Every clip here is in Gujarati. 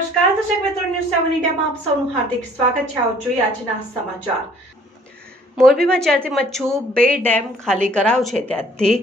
નમસ્કાર. દર્શક મિત્રો ન્યૂઝ સેવન ઇન્ડિયામાં આપ સૌનું હાર્દિક સ્વાગત છે. આવો જોઈએ આજના સમાચાર. મોરબીમાં જ્યારથી મચ્છુ બે ડેમ ખાલી કરાવ છે, ત્યારથી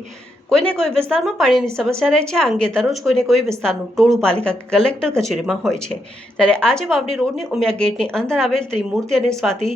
કોઈને કોઈ વિસ્તારમાં પાણીની સમસ્યા રહે છે, આ અંગે દરરોજ કોઈને કોઈ વિસ્તારનું ટોળું પાલિકા કલેક્ટર કચેરીમાં હોય છે. ત્યારે આજે વાવડી રોડની ઉમિયા ગેટની અંદર આવેલ ત્રિમૂર્તિ અને સ્વાતિ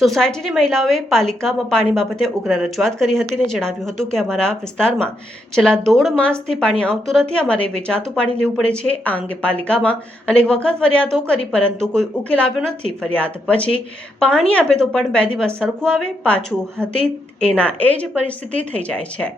સોસાયટીની મહિલાઓએ પાલિકામાં પાણી બાબતે ઉગ્ર રજૂઆત કરી હતી અને જણાવ્યું હતું કે અમારા વિસ્તારમાં છેલ્લા દોઢ માસથી પાણી આવતું નથી, અમારે વેચાતું પાણી લેવું પડે છે. આ અંગે પાલિકામાં અનેક વખત ફરિયાદો કરી, પરંતુ કોઈ ઉકેલ આવ્યો નથી. ફરિયાદ પછી પાણી આપે તો પણ બે દિવસ સરખું આવે, પાછું હતી એના એ જ પરિસ્થિતિ થઈ જાય છે.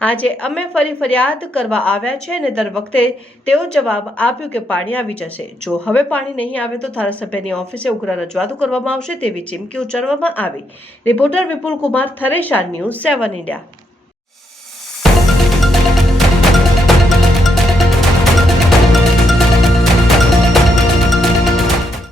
આજે અમે ફરી ફરિયાદ કરવા આવ્યા છે અને દર વખતે તેઓ જવાબ આપ્યો કે પાણી આવી જશે. જો હવે પાણી નહીં આવે તો ધારાસભ્યની ઓફિસે ઉગ્ર રજૂઆતો કરવામાં આવશે તેવી ચીમકી ઉચ્ચારવામાં આવી. Reporter Vipul Kumar Tharesha news seven India.